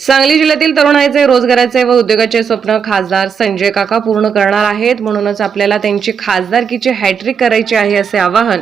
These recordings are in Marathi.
सांगली जिल्ह्यातील तरुणाईचे रोजगाराचे व उद्योगाचे स्वप्न खासदार संजय काका पूर्ण करणार आहेत. म्हणूनच आपल्याला त्यांची खासदारकीची हॅट्रिक करायची आहे असे आवाहन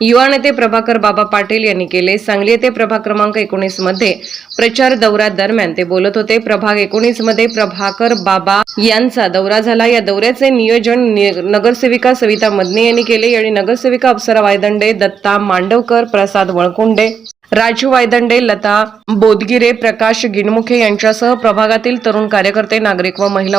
युवा नेते प्रभाकर बाबा पाटील यांनी केले. सांगली येथे प्रभाग क्रमांक एकोणीसमध्ये प्रचार दौऱ्या दरम्यान ते बोलत होते प्रभाग एकोणीसमध्ये प्रभाकर बाबा यांचा दौरा झाला. या दौऱ्याचे नियोजन नगरसेविका सविता मदने यांनी केले. आणि नगरसेविका अप्सरा वायदंडे दत्ता मांडवकर प्रसाद वळकुंडे राजू वायदंडे लता बोदगिरे प्रकाश गिनमुखे यांच्यासह प्रभागातील तरुण कार्यकर्ते नागरिक व महिला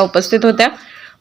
उपस्थित होत्या.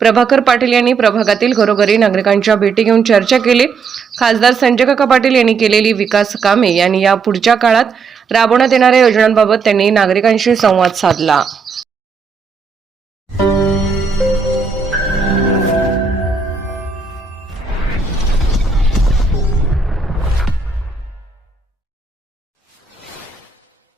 प्रभाकर पाटील यांनी प्रभागातील घरोघरी नागरिकांच्या भेटी घेऊन चर्चा केली. खासदार संजय काका पाटील यांनी केलेली विकास कामे यांनी या पुढच्या काळात राबवण्यात येणाऱ्या योजनांबाबत त्यांनी नागरिकांशी संवाद साधला.